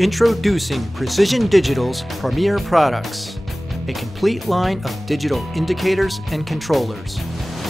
Introducing Precision Digital's premier products, a complete line of digital indicators and controllers.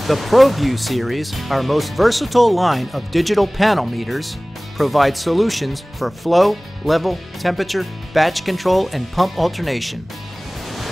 The ProVu series, our most versatile line of digital panel meters, provides solutions for flow, level, temperature, batch control, and pump alternation.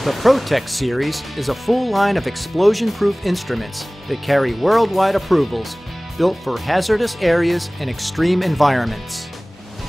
The ProtEX series is a full line of explosion-proof instruments that carry worldwide approvals built for hazardous areas and extreme environments.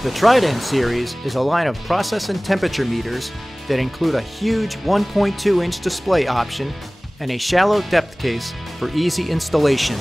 The Trident series is a line of process and temperature meters that include a huge 1.2 inch display option and a shallow depth case for easy installation.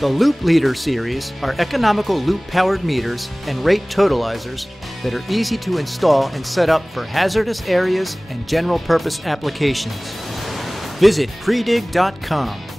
The Loop Leader series are economical loop powered meters and rate totalizers that are easy to install and set up for hazardous areas and general purpose applications. Visit predig.com